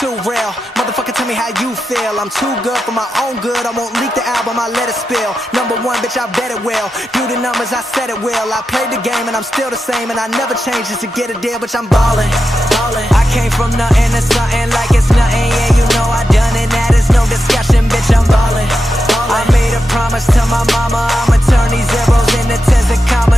Too real. Motherfucker, tell me how you feel. I'm too good for my own good. I won't leak the album, I let it spill. Number one, bitch, I bet it will. Do the numbers, I said it will. I played the game and I'm still the same. And I never change just to get a deal, bitch, I'm ballin'. ballin'. I came from nothing to something like it's nothing. Yeah, you know I done it. That is no discussion, bitch, I'm ballin'. ballin'. I made a promise to my mama. I'ma turn these zeros into tens and commas.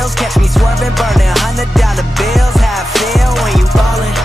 Deals. Catch me swerving, burning hundred dollar bills. How I feel when you ballin'.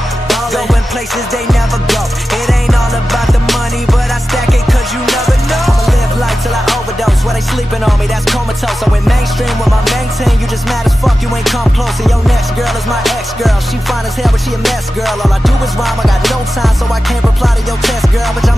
Going places they never go. It ain't all about the money, but I stack it cause you never know. I'ma live life till I overdose. While they sleeping on me, that's comatose. I went mainstream with my main team. You just mad as fuck, you ain't come close. And your next girl is my ex girl. She fine as hell, but she a mess girl. All I do is rhyme, I got no time, so I can't reply to your test, girl. But I'm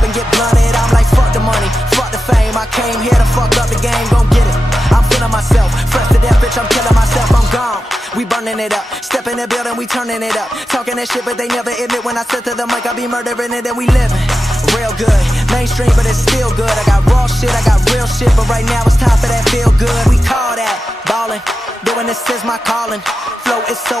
get blunted. I'm like, fuck the money, fuck the fame. I came here to fuck up the game, gon' get it. I'm feeling myself, fresh to death, bitch. I'm killing myself, I'm gone. We burning it up, step in the building, we turning it up. Talking that shit, but they never admit when I said to them, like I be murdering it and we living. Real good, mainstream, but it's still good. I got raw shit, I got real shit, but right now it's time for that feel good. We call that ballin'. Doing this is my calling. Flow is so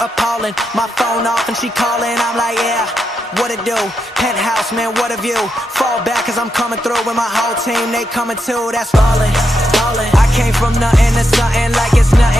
appalling. My phone off and she calling. I'm like, yeah, what it do? Penthouse, man, what a view. Fall back cause I'm coming through with my whole team. They coming too, that's ballin'. ballin'. I came from nothing to something like it's nothing.